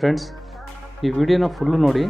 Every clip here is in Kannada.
ಫ್ರೆಂಡ್ಸ್ ಈ ವಿಡಿಯೋನ ಫುಲ್ಲು ನೋಡಿ.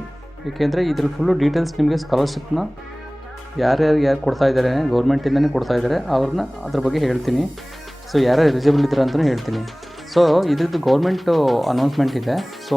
ಏಕೆಂದರೆ ಇದ್ರಲ್ಲಿ ಫುಲ್ಲು ಡೀಟೇಲ್ಸ್ ನಿಮಗೆ ಸ್ಕಾಲರ್ಶಿಪ್ನ ಯಾರ್ಯಾರು ಯಾರು ಕೊಡ್ತಾ ಇದ್ದಾರೆ ಗೌರ್ಮೆಂಟಿಂದನೇ ಕೊಡ್ತಾ ಇದ್ದಾರೆ ಅವ್ರನ್ನ ಅದ್ರ ಬಗ್ಗೆ ಹೇಳ್ತೀನಿ. ಸೊ ಯಾರ್ಯಾರು ಎಲಿಜಿಬಲ್ ಇದ್ದಾರೆ ಅಂತಲೂ ಹೇಳ್ತೀನಿ. ಸೊ ಇದ್ರದ್ದು ಗೌರ್ಮೆಂಟು ಅನೌನ್ಸ್ಮೆಂಟ್ ಇದೆ. ಸೊ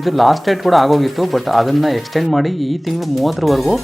ಇದು ಲಾಸ್ಟ್ ಡೇಟ್ ಕೂಡ ಆಗೋಗಿತ್ತು ಬಟ್ ಅದನ್ನು ಎಕ್ಸ್ಟೆಂಡ್ ಮಾಡಿ ಈ ತಿಂಗಳು ಮೂವತ್ತರವರೆಗೂ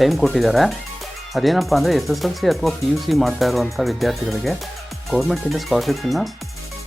ಟೈಮ್ ಕೊಟ್ಟಿದ್ದಾರೆ. ಅದೇನಪ್ಪ ಅಂದರೆ ಎಸ್ ಎಸ್ ಎಲ್ ಸಿ ಅಥವಾ ಪಿ ಯು ಸಿ ಮಾಡ್ತಾ ಇರುವಂಥ ವಿದ್ಯಾರ್ಥಿಗಳಿಗೆ ಗೌರ್ಮೆಂಟಿಂದ ಸ್ಕಾಲರ್ಶಿಪ್ಪನ್ನು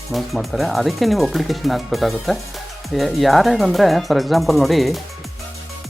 ಅನೌನ್ಸ್ ಮಾಡ್ತಾರೆ. ಅದಕ್ಕೆ ನೀವು ಅಪ್ಲಿಕೇಶನ್ ಹಾಕಬೇಕಾಗುತ್ತೆ. ಯಾರ್ಯಾರು ಅಂದರೆ ಫಾರ್ ಎಕ್ಸಾಂಪಲ್ ನೋಡಿ,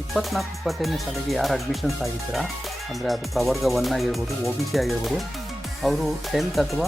ಇಪ್ಪತ್ನಾಲ್ಕು, ಇಪ್ಪತ್ತೈದನೇ ಸಾಲಿಗೆ ಯಾರು ಅಡ್ಮಿಷನ್ಸ್ ಆಗಿದ್ದೀರಾ? ಅಂದರೆ ಅದು ಪ್ರವರ್ಗ ಒನ್ ಆಗಿರ್ಬೋದು ಒ ಬಿ ಸಿ ಆಗಿರ್ಬೋದು, ಅವರು ಟೆಂತ್ ಅಥವಾ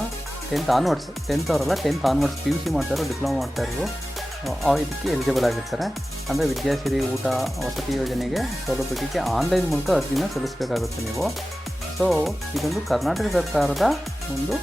ಟೆಂತ್ ಆನ್ವರ್ಡ್ಸ್ ಟೆಂತ್ ಅವರಲ್ಲ tenth onwards P U C ಮಾಡ್ತಾರೋ ಡಿಪ್ಲೊಮಾ ಮಾಡ್ತಾ ಇರೋರು ಆ, ಇದಕ್ಕೆ ಎಲಿಜಿಬಲ್ ಆಗಿರ್ತಾರೆ. ಅಂದರೆ ವಿದ್ಯಾಸಿರಿ ಊಟ ವಸತಿ ಯೋಜನೆಗೆ ಸೌಲಭ್ಯಕ್ಕೆ ಆನ್ಲೈನ್ ಮೂಲಕ ಅರ್ಜಿನ ಸಲ್ಲಿಸಬೇಕಾಗುತ್ತೆ ನೀವು. ಸೊ ಇದೊಂದು ಕರ್ನಾಟಕ ಸರ್ಕಾರದ ಒಂದು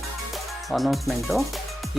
ಅನೌನ್ಸ್ಮೆಂಟು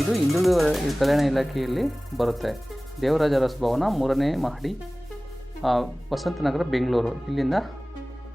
ಇದು ಹಿಂದುಳಿದ ಕಲ್ಯಾಣ ಇಲಾಖೆಯಲ್ಲಿ ಬರುತ್ತೆ. ದೇವರಾಜ ಅರಸ್ ಭವನ ಮೂರನೇ ಮಹಡಿ ವಸಂತನಗರ ಬೆಂಗಳೂರು. ಇಲ್ಲಿಂದ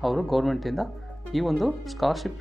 ಅವರು ಗೌರ್ಮೆಂಟಿಂದ ಈ ಒಂದು ಸ್ಕಾಲರ್ಶಿಪ್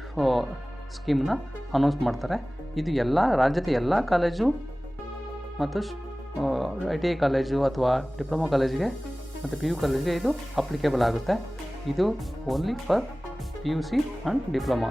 ಸ್ಕೀಮ್ನ ಅನೌನ್ಸ್ ಮಾಡ್ತಾರೆ. ಇದು ಎಲ್ಲ ರಾಜ್ಯದ ಎಲ್ಲ ಕಾಲೇಜು ಮತ್ತು ಐ ಟಿ ಐ ಕಾಲೇಜು ಅಥವಾ ಡಿಪ್ಲೊಮಾ ಕಾಲೇಜಿಗೆ ಮತ್ತು ಪಿ ಯು ಕಾಲೇಜಿಗೆ ಇದು ಅಪ್ಲಿಕೇಬಲ್ ಆಗುತ್ತೆ. ಇದು only for P U C and diploma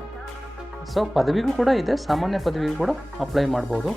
so ಪದವಿಗೂ ಕೂಡ ಇದೆ, ಸಾಮಾನ್ಯ ಪದವಿಗೂ ಕೂಡ ಅಪ್ಲೈ ಮಾಡ್ಬೋದು.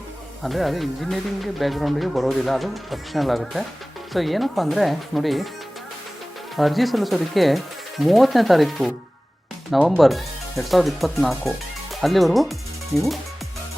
ಅಂದರೆ ಅದು ಇಂಜಿನಿಯರಿಂಗ್ ಬ್ಯಾಕ್ಗ್ರೌಂಡಿಗೆ ಬರೋದಿಲ್ಲ, ಅದು ಪ್ರೊಫೆಷನಲ್ ಆಗುತ್ತೆ. ಸೊ ಏನಪ್ಪ ಅಂದರೆ ನೋಡಿ, ಅರ್ಜಿ ಸಲ್ಲಿಸೋದಕ್ಕೆ ಮೂವತ್ತನೇ ತಾರೀಕು ನವಂಬರ್ ಎರಡು ಸಾವಿರದ ಇಪ್ಪತ್ತ್ನಾಲ್ಕು ಅಲ್ಲಿವರೆಗೂ ನೀವು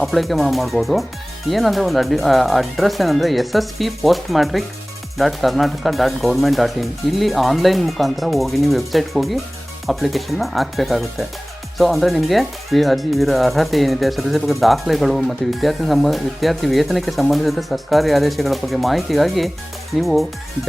ಅಪ್ಲೈಕೆ ಮಾಡ್ಬೋದು. ಏನಂದರೆ ಒಂದು ಅಡ್ ಅಡ್ರೆಸ್ ಏನಂದರೆ S S P post matric dot Karnataka dot government dot in ಇಲ್ಲಿ ಆನ್ಲೈನ್ ಮುಖಾಂತರ ಹೋಗಿ ನೀವು ವೆಬ್ಸೈಟ್ಗೆ ಹೋಗಿ ಅಪ್ಲಿಕೇಶನ್ನ ಹಾಕಬೇಕಾಗುತ್ತೆ. ಸೊ ಅಂದರೆ ನಿಮಗೆ ಅದಿ ವಿರ ಅರ್ಹತೆ ಏನಿದೆ ಸಲ್ಲಿಸಬೇಕಾದ ದಾಖಲೆಗಳು ಮತ್ತು ವಿದ್ಯಾರ್ಥಿ ಸಂಬಂಧ ವಿದ್ಯಾರ್ಥಿ ವೇತನಕ್ಕೆ ಸಂಬಂಧಿಸಿದ ಸರ್ಕಾರಿ ಆದೇಶಗಳ ಬಗ್ಗೆ ಮಾಹಿತಿಗಾಗಿ ನೀವು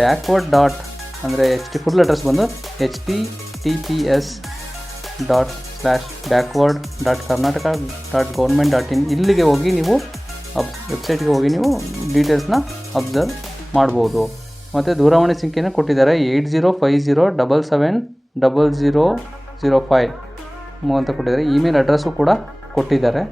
ಬ್ಯಾಕ್ವರ್ಡ್ ಡಾಟ್ ಅಂದರೆ ಎಚ್ ಟಿ ಫುಲ್ ಅಡ್ರೆಸ್ ಬಂದು H T T P S dot slash backward dot Karnataka dot government dot in ಇಲ್ಲಿಗೆ ಹೋಗಿ ನೀವು ಅಬ್ ವೆಬ್ಸೈಟ್ಗೆ ಹೋಗಿ ನೀವು ಡೀಟೇಲ್ಸ್ನ ಅಬ್ಸರ್ವ್ ಮಾಡ್ಬೋದು. ಮತ್ತು ದೂರವಾಣಿ ಸಂಖ್ಯೆನ ಕೊಟ್ಟಿದ್ದಾರೆ eight zero five zero double seven double zero zero five ಅಂತ ಕೊಟ್ಟಿದ್ದಾರೆ. ಇಮೇಲ್ ಅಡ್ರೆಸ್ಸು ಕೂಡ ಕೊಟ್ಟಿದ್ದಾರೆ.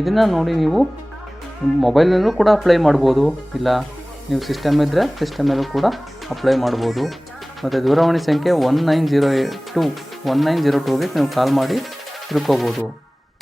ಇದನ್ನು ನೋಡಿ ನೀವು ಮೊಬೈಲ್ನಲ್ಲೂ ಕೂಡ ಅಪ್ಲೈ ಮಾಡ್ಬೋದು. ಇಲ್ಲ, ನೀವು ಸಿಸ್ಟಮ್ ಇದ್ದರೆ ಸಿಸ್ಟಮಲ್ಲೂ ಕೂಡ ಅಪ್ಲೈ ಮಾಡ್ಬೋದು. ಮತ್ತು ದೂರವಾಣಿ ಸಂಖ್ಯೆ one nine zero two one nine zero ಟೂಗೆ ನೀವು ಕಾಲ್ ಮಾಡಿ ತಿಳ್ಕೊಬೋದು.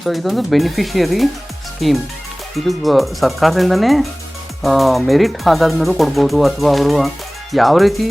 ಸೊ ಇದೊಂದು ಬೆನಿಫಿಷಿಯರಿ ಸ್ಕೀಮ್ ಇದು ಸರ್ಕಾರದಿಂದನೇ ಮೆರಿಟ್ ಆಧಾರದ ಮೇಲೂ ಕೊಡ್ಬೋದು. ಅಥವಾ ಅವರು ಯಾವ ರೀತಿ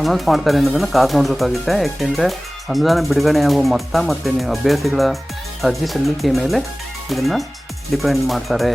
ಅನೌನ್ಸ್ ಮಾಡ್ತಾರೆ ಅನ್ನೋದನ್ನು ಕಾದು ನೋಡಬೇಕಾಗುತ್ತೆ. ಯಾಕೆಂದರೆ ಅನುದಾನ ಬಿಡುಗಡೆಯಾಗುವ ಮೊತ್ತ ಮತ್ತು ನೀವು ಅಭ್ಯರ್ಥಿಗಳ ಅರ್ಜಿ ಸಲ್ಲಿಕೆ ಮೇಲೆ ಇದನ್ನು ಡಿಪೆಂಡ್ ಮಾಡ್ತಾರೆ.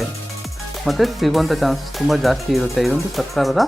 ಮತ್ತು ಸಿಗುವಂಥ ಚಾನ್ಸಸ್ ತುಂಬ ಜಾಸ್ತಿ ಇರುತ್ತೆ. ಇದೊಂದು ಸರ್ಕಾರದ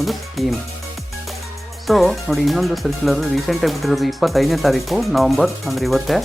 ಒಂದು ಸ್ಕೀಮ್. ಸೊ ನೋಡಿ ಇನ್ನೊಂದು ಸರ್ಕ್ಯುಲರ್ ರೀಸೆಂಟಾಗಿ ಬಿಟ್ಟಿರೋದು ಇಪ್ಪತ್ತೈದನೇ ತಾರೀಕು, ನವಂಬರ್ ಅಂದರೆ ಇವತ್ತೇ.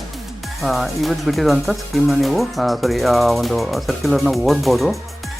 ಇವತ್ತು ಬಿಟ್ಟಿರೋಂಥ ಸ್ಕೀಮ್ನ ನೀವು ಸಾರಿ ಒಂದು ಸರ್ಕ್ಯುಲರ್ನ ಓದ್ಬೋದು.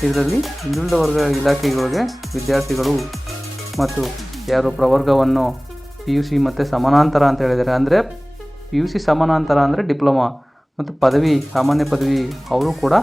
ಇದರಲ್ಲಿ ಹಿಂದುಳಿದ ವರ್ಗ ಇಲಾಖೆಗಳಿಗೆ ವಿದ್ಯಾರ್ಥಿಗಳು ಮತ್ತು ಯಾರು ಪ್ರವರ್ಗವನ್ನು ಪಿ ಯು ಸಿ ಮತ್ತು ಸಮಾನಾಂತರ ಅಂತ ಹೇಳಿದ್ದಾರೆ. ಅಂದರೆ ಪಿ ಯು ಸಿ ಸಮಾನಾಂತರ ಅಂದರೆ ಡಿಪ್ಲೊಮಾ ಮತ್ತು ಪದವಿ, ಸಾಮಾನ್ಯ ಪದವಿ ಅವರು ಕೂಡ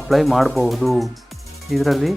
ಅಪ್ಲೈ ಮಾಡಬಹುದು. ಇದರಲ್ಲಿ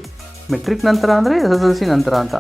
ಮೆಟ್ರಿಕ್ ನಂತರ ಅಂದರೆ ಎಸ್ ಎಸ್ ಎಲ್ ಸಿ ನಂತರ ಅಂತ.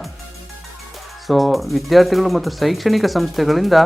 ಸೊ ವಿದ್ಯಾರ್ಥಿಗಳು ಮತ್ತು ಶೈಕ್ಷಣಿಕ ಸಂಸ್ಥೆಗಳಿಂದ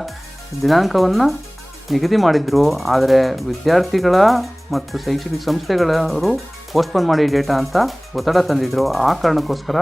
ದಿನಾಂಕವನ್ನು ನಿಗದಿ ಮಾಡಿದ್ರು. ಆದರೆ ವಿದ್ಯಾರ್ಥಿಗಳ ಮತ್ತು ಶೈಕ್ಷಣಿಕ ಸಂಸ್ಥೆಗಳವರು ಪೋಸ್ಟ್ಪೋನ್ ಮಾಡಿ ಡೇಟಾ ಅಂತ ಒತ್ತಡ ತಂದಿದ್ರು. ಆ ಕಾರಣಕ್ಕೋಸ್ಕರ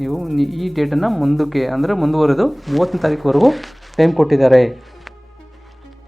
ನೀವು ಈ ಡೇಟನ್ನು ಮುಂದಕ್ಕೆ ಅಂದರೆ ಮುಂದುವರೆದು ಮೂವತ್ತನೇ ತಾರೀಕುವರೆಗೂ ಟೈಮ್ ಕೊಟ್ಟಿದ್ದಾರೆ.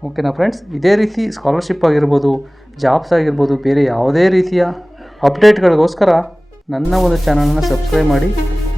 ಓಕೆನಾ ಫ್ರೆಂಡ್ಸ್ ಇದೇ ರೀತಿ ಸ್ಕಾಲರ್ಶಿಪ್ ಆಗಿರ್ಬೋದು ಜಾಬ್ಸ್ ಆಗಿರ್ಬೋದು, ಬೇರೆ ಯಾವುದೇ ರೀತಿಯ ಅಪ್ಡೇಟ್ಗಳಿಗೋಸ್ಕರ ನನ್ನ ಒಂದು ಚಾನಲನ್ನು ಸಬ್ಸ್ಕ್ರೈಬ್ ಮಾಡಿ,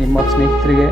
ನಿಮ್ಮ ಸ್ನೇಹಿತರಿಗೆ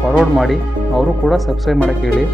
ಫಾರ್ವರ್ಡ್ ಮಾಡಿ, ಅವರು ಕೂಡ ಸಬ್ಸ್ಕ್ರೈಬ್ ಮಾಡೋಕ್ಕೆ ಹೇಳಿ.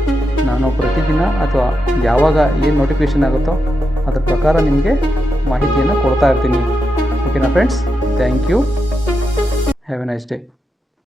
ನಾನು ಪ್ರತಿದಿನ ಅಥವಾ ಯಾವಾಗ ಏನು ನೋಟಿಫಿಕೇಷನ್ ಆಗುತ್ತೋ ಅದರ ಪ್ರಕಾರ ನಿಮಗೆ ಮಾಹಿತಿಯನ್ನು ಕೊಡ್ತಾ ಇರ್ತೀನಿ. ಓಕೆನಾ friends thank you have a nice day